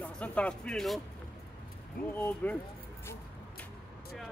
Lakas taas pin, no? Go over. Yeah.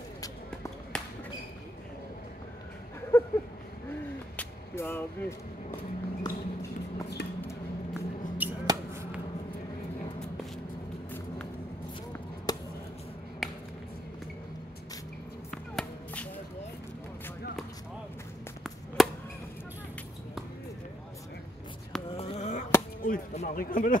Uy, tama ka.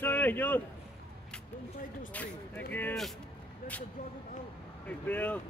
Sorry, John. Don't fight those things. Thank you. Thanks, Bill.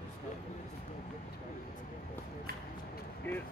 Thank you.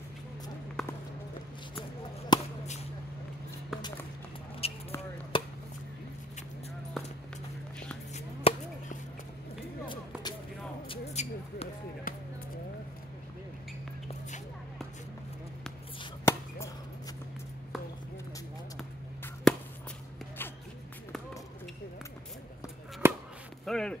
All right.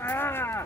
아!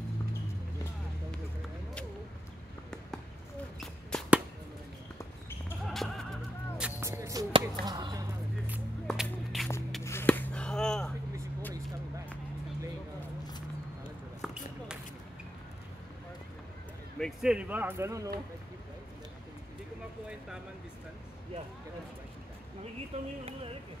Makes sense, di ba? Ang ganun, no? Hindi ko makuha yung tamang distance. Yeah. Ganun siya. Nakikita mo yung ano, Eric, eh.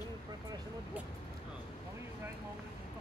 Yung preparation mo, di ba? Ako yung right mo dito.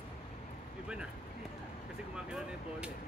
Iba na. Kasi gumagana na yung bola eh.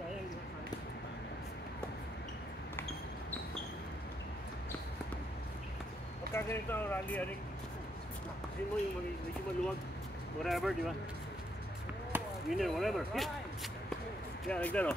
Kaya yung Pagka ganito ang rally, Eric, kasi mo yung medyo maluwag. Whatever, di ba? Winner, whatever. Hit. Yeah, like that.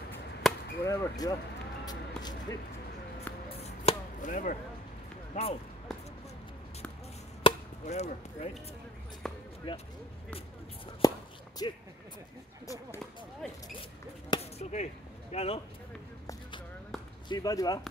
Whatever, ba? Hit. Whatever. Foul. Whatever, right? Yeah. Hit. It's okay. Yan, no? Diba, di ba?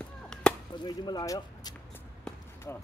Pag medyo malayo. Oh.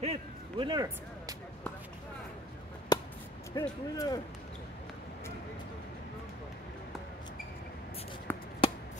Hit, winner. Hit, winner.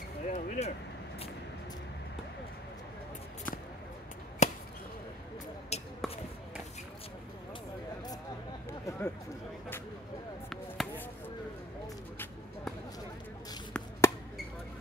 Oh, yeah, winner.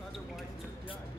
Otherwise, you're done.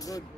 Pagod.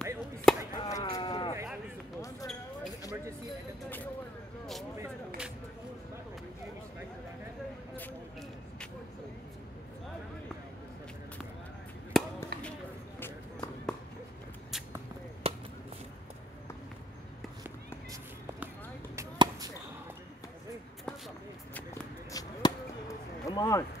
Come on.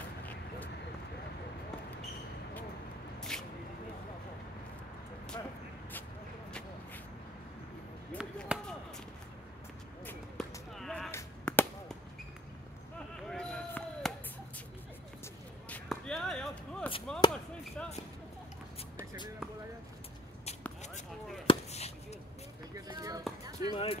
See you, Mike.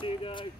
See you guys.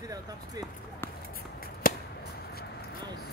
Sila, top speed. Nice.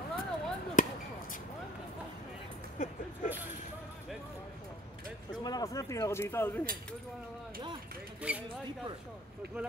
Alana, wonderful. Wonderful. Mas malakas na tingin ako dito, Alvin.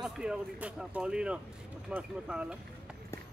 Mas malakas tingin ako dito sa Paulino. Mas mas matala.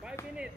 Five minutes.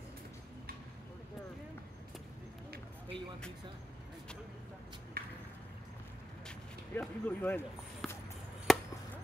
Hey, you want pizza? Yeah, you go, you go ahead.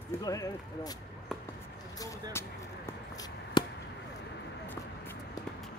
You go ahead. Ano? Let's go over there.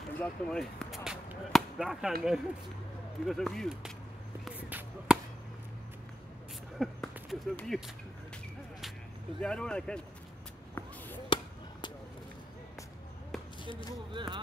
I'm back to my backhand, man. Because of you. because of you. Because the other one I can't. Can you move over there, huh? After that.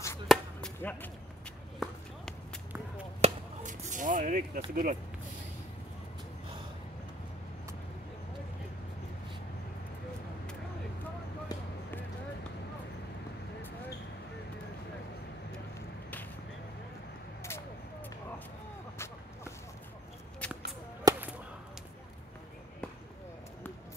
Yeah. Oh, Eric, that's a good one.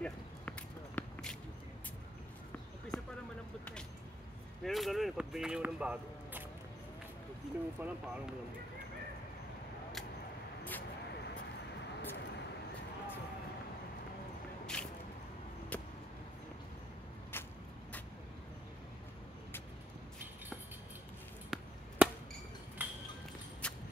Yeah. Umpisa parang malambot na eh. Meron ganun eh, pag binili mo ng bago. Pag binili pa lang, parang malambot.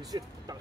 你信大哥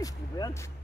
Ay, ano ba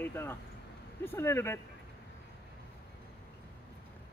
Late na. Just a little bit.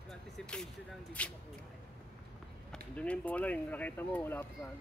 Yung anticipation lang hindi ko makuha. eh. Na yung bola, yung nakita mo, wala pa saan.